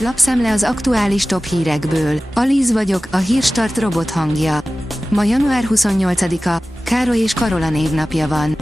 Lapszemle az aktuális top hírekből. Alíz vagyok, a hírstart robot hangja. Ma január 28-a, Károly és Karola névnapja van.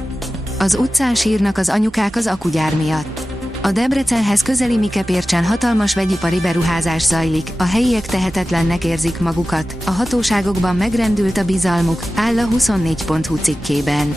Az utcán sírnak az anyukák az akugyár miatt. A Debrecenhez közeli Mikepércsen hatalmas vegyipari beruházás zajlik, a helyiek tehetetlennek érzik magukat, a hatóságokban megrendült a bizalmuk, áll a 24.hu cikkében.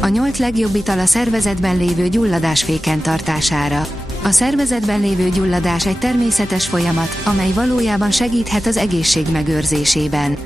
A nyolc legjobb ital a szervezetben lévő gyulladásféken tartására. A szervezetben lévő gyulladás egy természetes folyamat, amely valójában segíthet az egészség megőrzésében.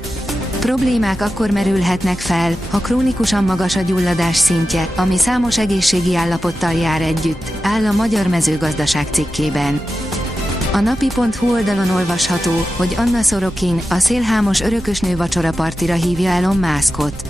Problémák akkor merülhetnek fel, ha krónikusan magas a gyulladás szintje, ami számos egészségi állapottal jár együtt, áll a Magyar Mezőgazdaság cikkében. A napi.hu oldalon olvasható, hogy Anna Sorokin, a szélhámos örökösnő vacsorapartira hívja Elon Muskot.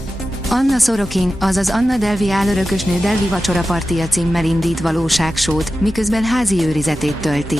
Anna Sorokin, azaz Anna Delvi állörökösnő Delvi vacsorapartia címmel indít valóságsót, miközben házi őrizetét tölti.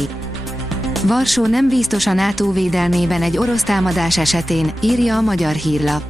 Varsó nem biztos a NATO védelmében egy orosz támadás esetén, írja a magyar hírlap.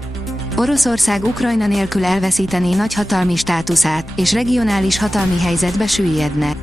Oroszország Ukrajna nélkül elveszítené nagyhatalmi státuszát, és regionális hatalmi helyzetbe süllyedne.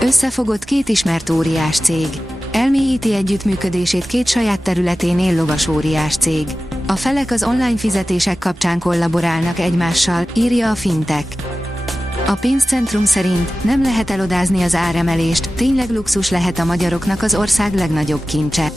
Összefogott két ismert óriás cég. Elmélyíti együttműködését két saját területén él lovas óriás cég. A felek az online fizetések kapcsán kollaborálnak egymással, írja a Fintech. A pénzcentrum szerint nem lehet elodázni az áremelést, tényleg luxus lehet a magyaroknak az ország legnagyobb kincse.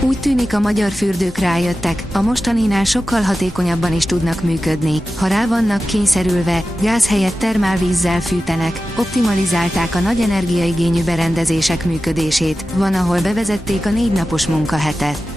Úgy tűnik a magyar fürdők rájöttek, a mostaninál sokkal hatékonyabban is tudnak működni, ha rá vannak kényszerülve, gáz helyett termálvízzel fűtenek, optimalizálták a nagy energiaigényű berendezések működését, van ahol bevezették a négy napos munkahetet.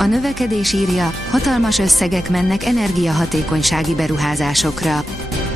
A növekedés írja, hatalmas összegek mennek energiahatékonysági beruházásokra.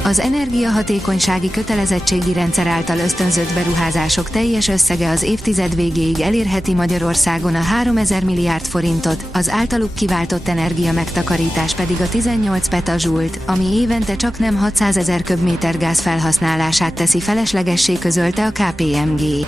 Az energiahatékonysági kötelezettségi rendszer által ösztönzött beruházások teljes összege az évtized végéig elérheti Magyarországon a 3000 milliárd forintot, az általuk kiváltott energia megtakarítás pedig a 18 petazsult, ami évente csak nem 600 ezer köbméter gáz felhasználását teszi feleslegessé közölte a KPMG.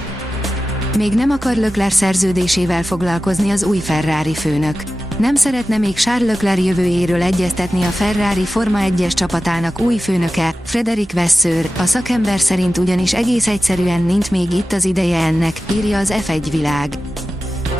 Még nem akar Lökler szerződésével foglalkozni az új Ferrari főnök nem szeretne még Charles Leclerc jövőjéről egyeztetni a Ferrari Forma 1-es csapatának új főnöke, Frederik Vasseur, a szakember szerint ugyanis egész egyszerűen nincs még itt az ideje ennek, írja az F1 világ.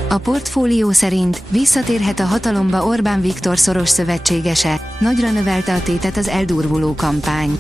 A portfólió szerint visszatérhet a hatalomba Orbán Viktor szoros szövetségese, nagyra növelte a tétet az eldurvuló kampány.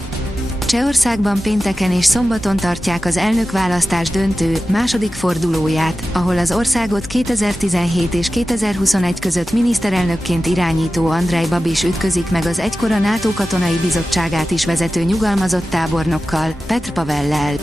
Csehországban pénteken és szombaton tartják az elnökválasztás döntő, második fordulóját, ahol az országot 2017 és 2021 között miniszterelnökként irányító Andrej Babis ütközik meg az egykor NATO katonai bizottságát is vezető nyugalmazott tábornokkal, Petr Pavellel.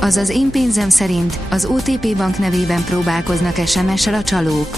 Az az én pénzem szerint az OTP bank nevében próbálkoznak SMS-sel a csalók.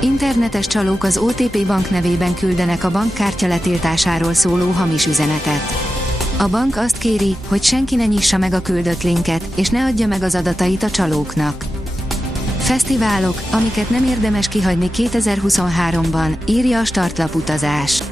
Internetes csalók az OTP bank nevében küldenek a bankkártya letiltásáról szóló hamis üzenetet. A bank azt kéri, hogy senki ne nyissa meg a küldött linket, és ne adja meg az adatait a csalóknak. Fesztiválok, amiket nem érdemes kihagyni 2023-ban, írja a startlap utazás.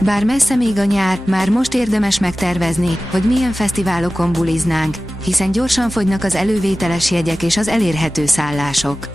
Bár messze még a nyár, már most érdemes megtervezni, hogy milyen fesztiválokon buliznánk, hiszen gyorsan fogynak az elővételes jegyek és az elérhető szállások.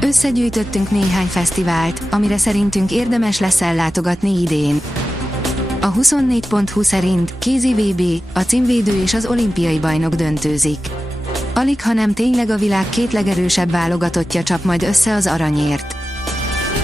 Összegyűjtöttünk néhány fesztivált, amire szerintünk érdemes lesz ellátogatni idén. A 24.20 szerint kézi VB, a címvédő és az olimpiai bajnok döntőzik. Alig, hanem tényleg a világ két legerősebb válogatottja csap majd össze az aranyért.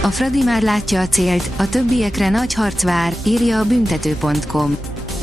A Fradi már látja a célt, a többiekre nagy harc vár, írja a büntető.com.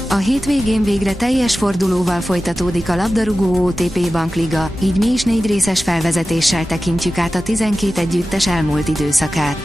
A hétvégén végre teljes fordulóval folytatódik a labdarúgó OTP Bankliga, így mi is négy részes felvezetéssel tekintjük át a 12 együttes elmúlt időszakát.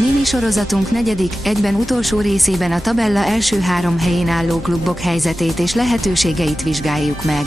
Mini sorozatunk negyedik, egyben utolsó részében a tabella első három helyén álló klubok helyzetét és lehetőségeit vizsgáljuk meg.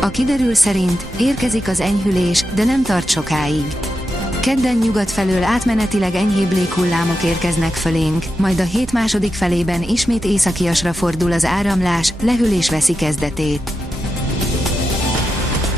A kiderül szerint érkezik az enyhülés, de nem tart sokáig. Kedden nyugat felől átmenetileg enyhébb léghullámok érkeznek fölénk, majd a hét második felében ismét északiasra fordul az áramlás, lehűlés veszi kezdetét.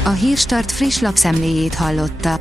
A Hírstart friss lapszemléjét hallotta.